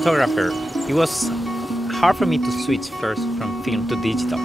photographer, it was hard for me to switch first from film to digital.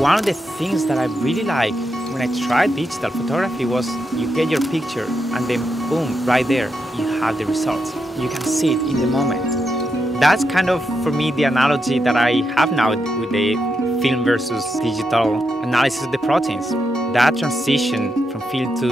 One of the things that I really like when I tried digital photography was you get your picture and then boom, right there, you have the results. You can see it in the moment. That's kind of, for me, the analogy that I have now with the film versus digital analysis of the proteins. That transition from film to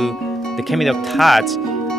the ChemiDoc touch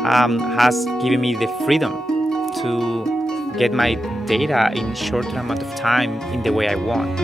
um, has given me the freedom to get my data in shorter amount of time in the way I want.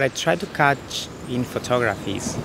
what I try to catch in photography is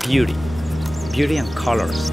beauty, beauty and colors.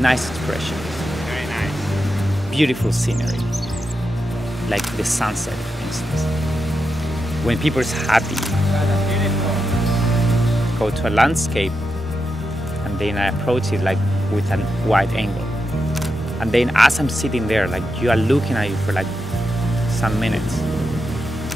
Nice expressions. Beautiful scenery, like the sunset, for instance. When people are happy, go to a landscape, and then I approach it like with a wide angle. And then as I'm sitting there, like you are looking at it for like some minutes,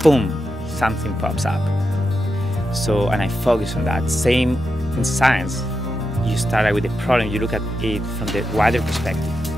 boom, something pops up. So, and I focus on that. Same in science. You start out with the problem, you look at it from the wider perspective.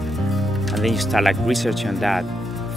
Then you start like researching on that,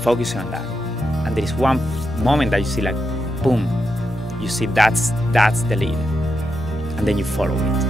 focusing on that. And there is one moment that you see like, boom, you see that's, that's the lead. And then you follow it.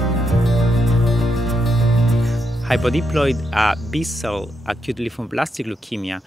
Hypodiploid uh, B-cell acute lymphoblastic leukemia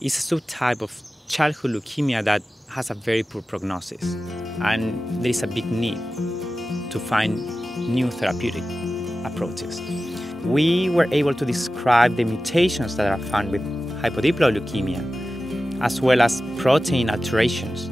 is a subtype of childhood leukemia that has a very poor prognosis, and there is a big need to find new therapeutic approaches. We were able to describe the mutations that are found with hypodiploid leukemia, as well as protein alterations.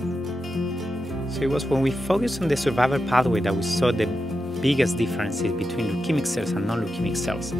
So it was when we focused on the survival pathway that we saw the biggest differences between leukemic cells and non-leukemic cells.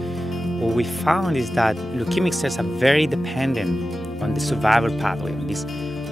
What we found is that leukemic cells are very dependent on the survival pathway, on this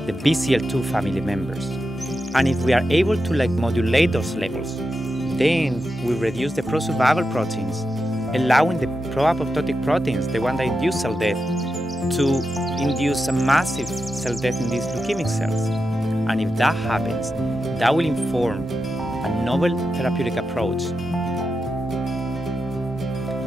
the BCL2 family members. And if we are able to like modulate those levels, then we reduce the pro-survival proteins, allowing the pro-apoptotic proteins, the one that induce cell death, to induce a massive cell death in these leukemic cells. And if that happens, that will inform a novel therapeutic approach.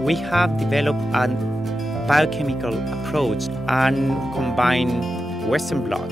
We have developed a biochemical approach and combine Western blot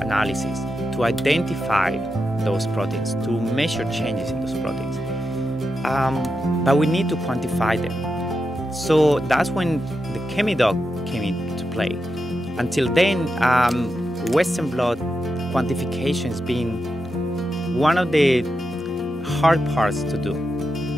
analysis to identify those proteins, to measure changes in those proteins. Um, but we need to quantify them. So that's when the ChemiDoc came into play. Until then, um, Western blot quantification has been one of the hard parts to do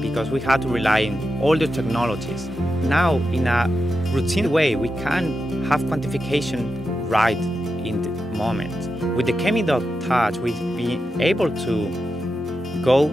because we had to rely on older technologies. Now, in a routine way, we can have quantification right in the moment. With the ChemiDoc touch, we've been able to go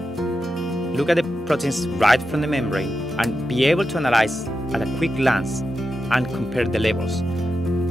look at the proteins right from the membrane and be able to analyze at a quick glance and compare the levels.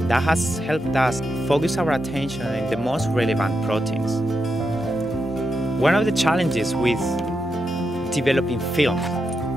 That has helped us focus our attention on the most relevant proteins. One of the challenges with developing film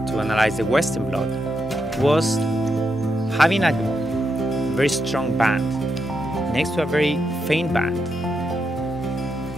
to analyze the Western blot was having a very strong band next to a very faint band.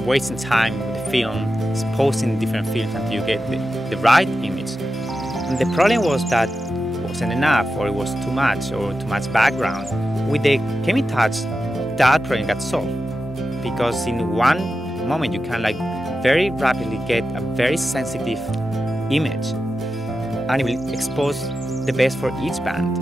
Wasting time with the film, exposing different films until you get the, the right image. And the problem was that wasn't enough, or it was too much, or too much background. With the ChemiTouch, that problem got solved because in one moment you can like very rapidly get a very sensitive image and it will expose the best for each band.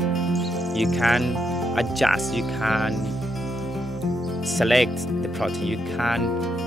You can adjust, you can select the protein, you can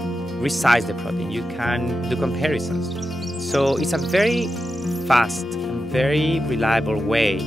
resize the protein, you can do comparisons. So it's a very fast and very reliable way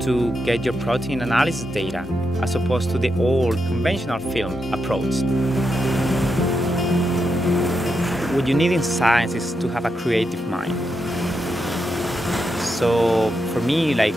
to get your protein analysis data as opposed to the old conventional film approach. What you need in science is to have a creative mind. So for me, like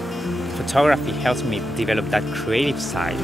photography helps me develop that creative side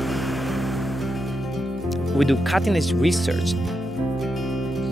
we do cutting edge research.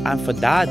And for that,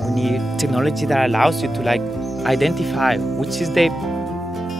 we need technology that allows you to like identify which is the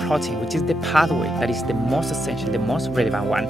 protein, which is the pathway that is the most essential, the most relevant one.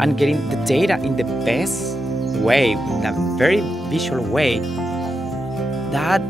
and getting the data in the best way, in a very visual way, that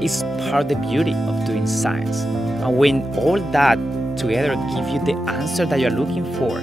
is part of the beauty of doing science. And when all that together give you the answer that you're looking for,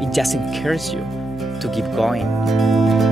it just encourages you to keep going.